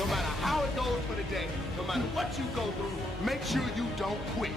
No matter how it goes for the day, no matter what you go through, make sure you don't quit.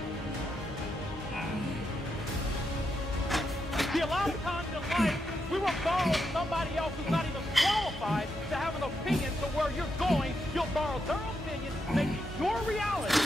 See, a lot of times in life, we will borrow somebody else who's not even qualified to have an opinion to where you're going. You'll borrow their opinion, make it your reality.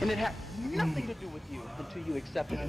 And it has nothing to do with you until you accept it.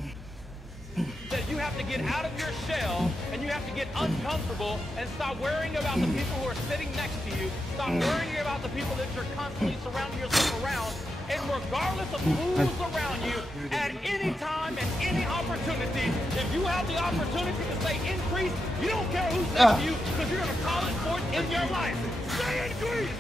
That you have to get out of your shell and you have to get uncomfortable and stop worrying about the people sitting next to you. Stop worrying about the people that you're constantly surrounding yourself around. And regardless of who's around you, at any time and any opportunity, if you have the opportunity to say increase, you don't care who's next to you because you're going to call it forth in your life. Say increase!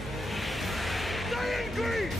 Say increase!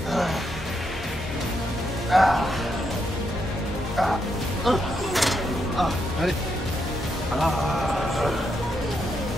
See, I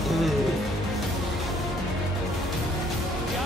believe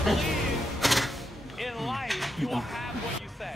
in life you will have what you say.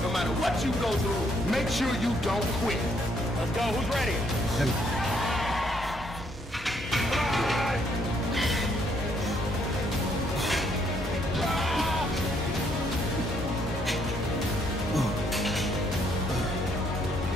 No matter what you go through, make sure you don't quit. Let's go. Who's ready?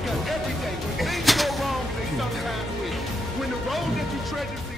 Because every day, when things go wrong, they sometimes will. When the road that you treasure